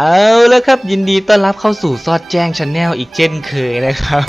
เอาแล้วครับยินดีต้อนรับเข้าสู่ซอดแจ้งชาแนลอีกเช่นเคยนะครับ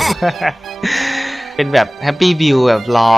เป็นแบบแฮปปี้วิวแบบล้อ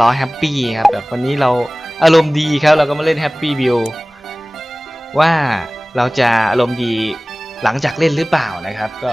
ล้อแฮปปี้ครับแบบวันนี้เราอารมณ์ดีครับ เราก็มาเล่นแฮปปี้วิวว่าเราจะอารมณ์ดีหลังจากเล่นหรือเปล่านะครับ ก็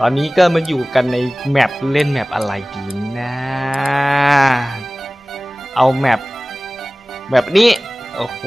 ตอนนี้ก็มาอยู่กันในแมปเล่นแมปอะไรดีนะเอาแมปแบบนี้โอ้โห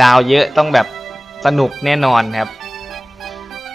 ดาวเยอะต้องแบบสนุกแน่นอนครับ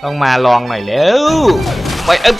ต้องมาลองหน่อยแล้ว ไปเอ้ย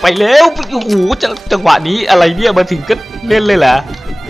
ไปแล้วโอ้โหจังจังหวะนี้อะไรเนี่ยมาถึงก็เล่นเลยเหรอ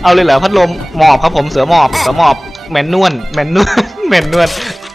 เอาเลยเหรอพัดลมหมอบครับผมเสือหมอบเสือหมอบแมนนวลแมนนวลแมนนวล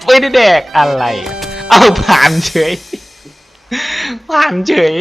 ไม่ได้แดกอะไร เอาผ่านเฉย ผ่านเฉย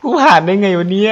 กูผ่านได้ไงวันนี้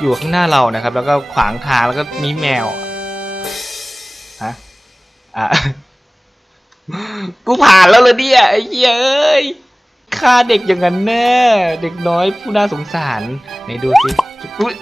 อยู่ข้างหน้าเรานะครับ แล้วก็ขวางทางแล้วก็มีแมวฮะอะ กูผ่านแล้วเลยเนี่ยไอ้เหี้ยเอ้ยฆ่าเด็กอย่างนั้นแน่ เด็กน้อยผู้น่าสงสารไหนดูสิอุ๊ย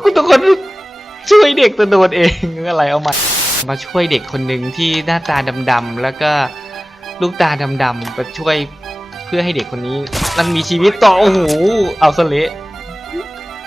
คุณทุกคนช่วยเด็กตัวโดนเองอะไรเอามา มาช่วยเด็กคนหนึ่งที่หน้าตาดำๆแล้วก็ลูกตาดำๆมาช่วยเพื่อให้เด็กคนนี้มันมีชีวิตต่อโอ้โหเอาสเละ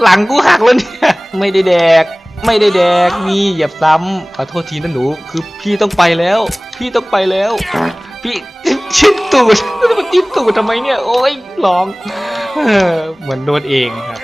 หลังกูหักแล้วเนี่ยไม่ได้แดก ไม่ได้แดกนี่เหยียบซ้ำขอโทษทีนะหนู คือพี่ต้องไปแล้ว พี่ต้องไปแล้ว พี่จิ้มตูดมันจิ้มตูดทำไมเนี่ย โอ้ยร้องเหมือนโดนเองครับ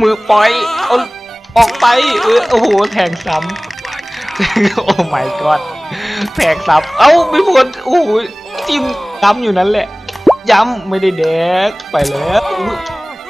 มือปล่อยเอาออกไปเออโอ้โหแทงซ้ำโอ้ my god แทงซ้ำเอ้าไม่พ้นโอ้โหจิ้มซ้ำอยู่นั้นแหละ ย้ำไม่ได้แดกไปแล้ว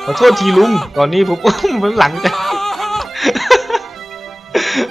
ขอโทษทีลุง ตอนนี้ผมมันหลังจาก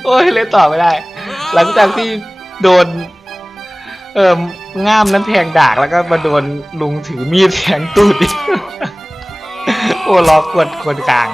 โอ้ยเล่นต่อไม่ได้ หลังจากที่โดน เอ่อง่ามนั้นแทงดากแล้วก็มาโดนลุงถือมีดแทงตูดอีกโอ้รอกวดควรกลาง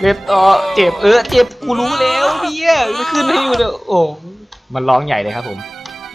เล็บต่อเจ็บเออเจ็บกูรู้แล้วเนี่ยไม่ขึ้นให้อยู่เด้อโอ้มันร้องใหญ่เลยครับผม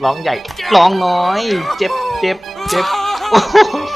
ร้องใหญ่ร้องน้อย เจ็บเจ็บเจ็บโอ้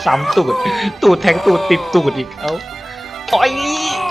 สามตูด ตูดแทงตูดติดตูดอีกเอ้าปล่อย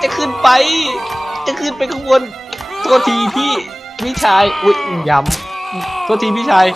จะขึ้นไป จะขึ้นไปข้างบน โทษทีพี่พี่ชายอุ้ยย้ำโทษทีพี่ชาย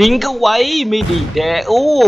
นิ่งๆก็ไว้ไม่ดีแดโอ้โห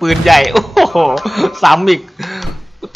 ปืนใหญ่โอ้โหซ้ำอีก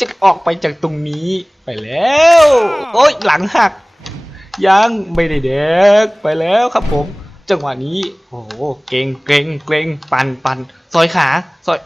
จะออกไปจากตรงนี้ไปแล้ว โอ้ยหลังหัก ยังไม่ได้เด็กไปแล้วครับผม จังหวะนี้ โอ้โหเกรงเกรงเกรงปันปันซอยขาซอย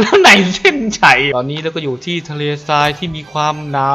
แล้วไหนเส้นชัยตอนนี้เราก็อยู่ที่ทะเลทรายที่มีความหนา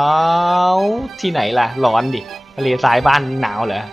วที่ไหนล่ะ ร้อนดิ ทะเลทรายบ้านหนาวเหรอ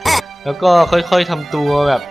แล้วก็ค่อยๆทำตัวแบบ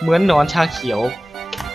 เหมือนหนอนชาเขียว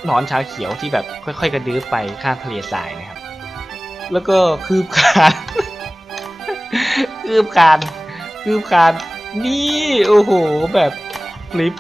หนอนชาเขียวที่แบบค่อย ๆ กระดื้อไปข้างทะเลทรายนะครับ แล้วก็คืบคานคืบคานคืบคานนี่โอ้โหแบบฟลิป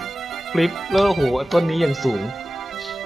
ฟลิปแล้วโอ้โหต้นนี้อย่างสูง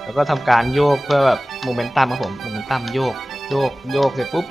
แล้วก็ทำการโยกเพื่อแบบโมเมนตัมครับผมโมเมนตัมโยกโยกโยกเสร็จปุ๊บ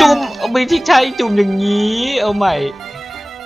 จุ่มเอาไม่ที่ใช่จุ่มอย่างนี้ เอาใหม่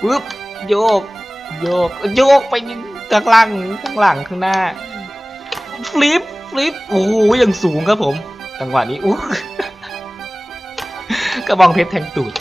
ปุ๊บโยกโยกโยกไปข้างล่างข้างหลังข้างหน้าฟลิปฟลิปโอ้โหอย่างสูงครับผมจังหวะนี้อู้กระบองเพชรแทงตูด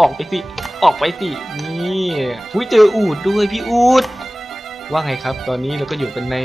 ออกไปสิออกไปสินี่อุ้ยเจออูดด้วยพี่อูดว่าไงครับ ตอนนี้เราก็อยู่กันใน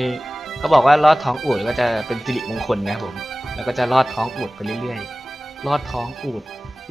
เขาบอกว่าลอดท้องอูดก็จะเป็นสิริมงคลนะครับผม แล้วก็จะลอดท้องอูดไปเรื่อยๆลอดท้องอูด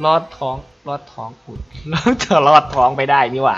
ลอดท้องลอดท้องอูดแล้วจะลอดท้องไปได้นี่หว่า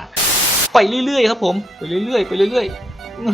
ไปเรื่อยๆครับผมไปเรื่อยๆไปเรื่อย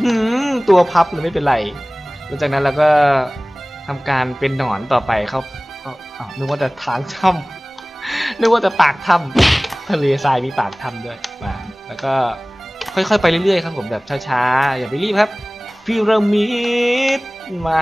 ๆตัวพับเลยไม่เป็นไรหลังจากนั้นเราก็ทำการเป็นหนอนต่อไปเขาเขานึกว่าจะทางถ้ำนึกว่าจะปากถ้ำทะเลทรายมีปากถ้ำด้วยมาแล้วก็ค่อยๆไปเรื่อยๆครับผมแบบช้าๆอย่าไปรีบครับ พีระมิดมา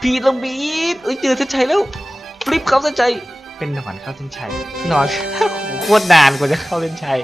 พีระมิดเอ้ยเจอเส้นชัยแล้วรีบเข้าเส้นชัยเป็นหนอนเข้าเส้นชัยหนอนโคตรนานกว่าจะเข้าเส้นชัย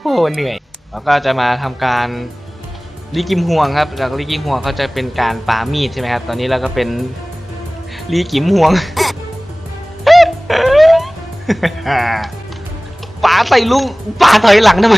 โอ้โหเหนื่อยแล้วก็จะมาทำการลีกิมห่วงครับจากลีกิมห่วงเขาจะเป็นการปามีดใช่ไหมครับตอนนี้เราก็เป็นลีกิมห่วงป๋าใส่ลุงป๋าถอยหลังทำไม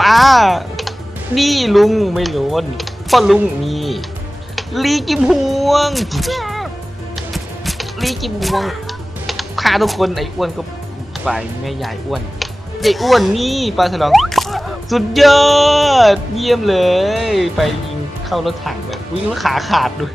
ป๋า นี่ลุงไม่โดนเพ่อลุงนี่ลีกิมห่วงลีกิมห่วงฆ่าทุกคนไอ้อ้วนก็ไปแม่ใหญ่อ้วนยายอ้วนนี่ปลาฉลองสุดยอดเยี่ยมเลย ไปยิงเข้ารถถังแบบวิ่งแล้วขาขาดด้วย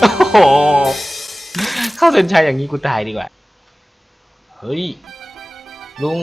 โอ้โหเข้าเส้นชัยอย่างนี้กูตายดีกว่า เฮ้ย ลุง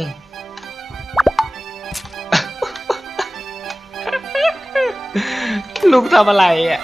ลุงทำอะไรอะ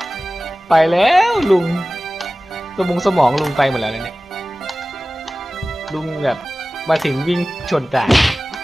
ไปแล้วลุงสมองสมองลุงไปหมดแล้วเนี่ย ลุงแบบมาถึงวิ่งชนด่าน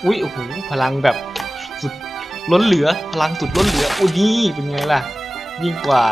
อุ้ยโอ้โหพลังแบบสุดล้นเหลือ พลังสุดล้นเหลืออุ้ยนี่เป็นไงล่ะ ยิ่งกว่า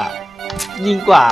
ยิ่งกว่า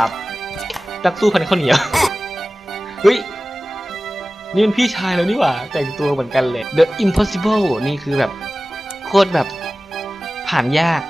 นักสู้พันข้าวเหนียวเฮ้ยนี่มันพี่ชายแล้วนี่หว่า แต่งตัวเหมือนกันเลย The Impossible นี่คือแบบ โคตรแบบผ่านยาก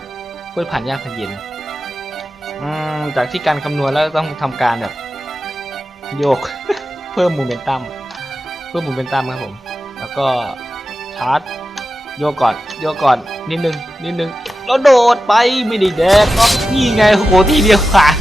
โคตรผ่านยากผ่นเย็นอืมจากที่การคำนวณแล้วต้องทำการแบบโยก เพิ่มโมเมนตัมเพิ่มโมเมนตัมครับผม แล้วก็ชาร์จโยกก่อนโยกก่อนนิดนึงนิดนึงแล้วโดดไปไม่ได้แดกก็นี่ไงโอ้โหทีเดียวผ่าน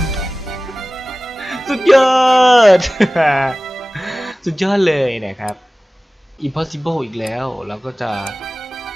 สุดยอด สุดยอดเลยนะครับ impossible อีกแล้ว เราก็จะ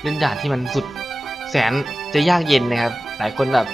เล่นด่านที่มันสุดแสนจะยากเย็นนะครับ หลายคนแบบ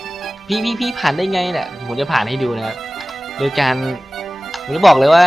พี่พี่พี่ผ่านได้ไงเนี่ยผมจะผ่านให้ดูนะครับโดยการผมจะบอกเลยว่า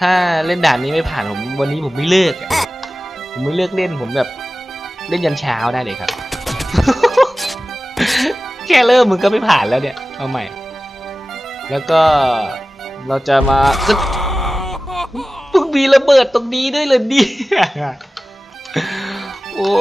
ถ้าเล่นด่านนี้ไม่ผ่านผมวันนี้ผมไม่เลิกผมไม่เลิกเล่นผมแบบเล่นยันเช้าได้เลยครับ แค่เริ่มมึงก็ไม่ผ่านแล้วเนี่ยเอาใหม่ แล้วก็เราจะมาเพิ่งมีระเบิดตรงนี้ด้วยเลยเนี่ยโอ้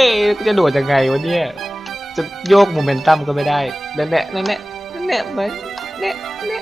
ยจะโดดยังไงวะเนี่ย จะโยกโมเมนตัมก็ไม่ได้นั่นแหละนั่นแหละนั่นแหละไปแน่แน่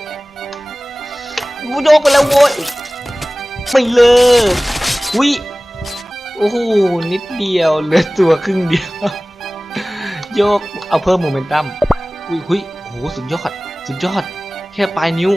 กูโยกไปแล้วโว้ยไปเลยอุ้ยโอ้โหนิดเดียวเหลือตัวครึ่งเดียว โยกเอาเพิ่มโมเมนตัมอุ้ยอุ้ยโอ้โหสุดยอดสุดยอด แค่ปลายนิ้ว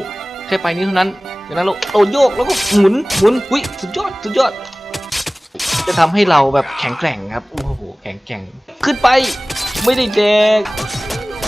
แค่ปลายนิ้วเท่านั้นจากนั้นเราเราโยกแล้วก็หมุนหมุนอุ้ยสุดยอดสุดยอด จะทำให้เราแบบแข็งแกร่งครับ โอ้โห แข็งแกร่ง ขึ้นไป ไม่ได้แดก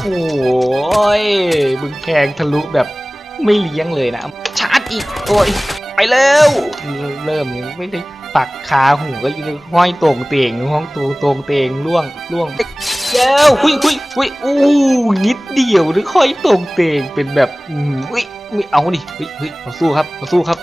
โอ้ยมึงแทงทะลุแบบไม่เลี้ยงเลยนะ ชาร์จอีก โอ้ย ไปแล้วเริ่มไม่ได้ปักคาหูก็ยังห้อยตรงเตียงห้องตูตรงเตียงล่วงล่วงแล้วหุยหุยหุยอู้นิดเดียวหรือค่อยตรงเตียงเป็นแบบอืมหุยไม่เอาดิเฮ้ยเฮ้ยเราสู้ครับเราสู้ครับ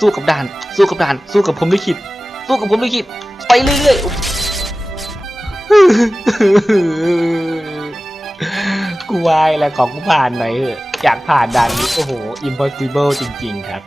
สู้กับด่าน สู้กับด่าน สู้กับผมลิขิต สู้กับผมลิขิตไปเรื่อยๆ กูวายแหละของกูผ่านหน่อยเถอะอยากผ่านด่านนี้โอ้โห impossible จริง ๆ ครับ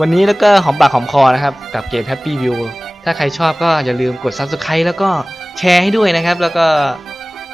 วันนี้แล้วก็หอมปากหอมคอนะครับ กับเกม Happy View ถ้าใครชอบก็อย่าลืมกด Subscribe แล้วก็แชร์ให้ด้วยนะครับ แล้วก็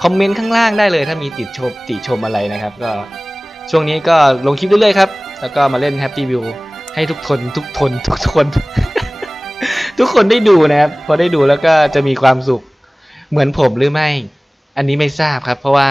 คอมเมนต์ข้างล่างได้เลย ถ้ามีติดชมติชมอะไรนะครับ ก็ช่วงนี้ก็ลงคลิปเรื่อยๆครับ แล้วก็มาเล่น Happy View ให้ทุกทนทุกทนทุกทน ทุกคนได้ดูนะครับ พอได้ดูแล้วก็จะมีความสุขเหมือนผมหรือไม่ อันนี้ไม่ทราบครับ เพราะว่า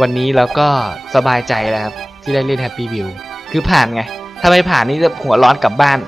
วันนี้เราก็สบายใจแล้วครับ ที่ได้เล่น Happy View คือผ่านไง ถ้าไม่ผ่านนี่จะหัวร้อนกลับบ้าน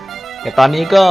แต่ตอนนี้ก็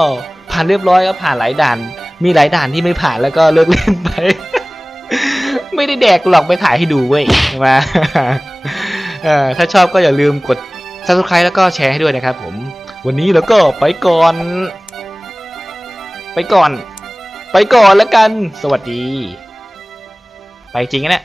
ผ่านเรียบร้อยก็ผ่านหลายด่าน มีหลายด่านที่ไม่ผ่านแล้วก็เลิกเล่นไป ไม่ได้แดกหรอกไปถ่ายให้ดูเว้ยมาถ้าชอบก็อย่าลืมกด subscribe แล้วก็แชร์ให้ด้วยนะครับผม วันนี้แล้วก็ไปก่อน ไปก่อน ไปก่อนแล้วกัน สวัสดี ไปจริงนะเนี่ย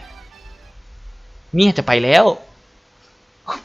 มี่จะไปแล้ว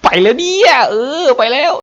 ไปแล้วเนี่ยเออ ไปแล้ว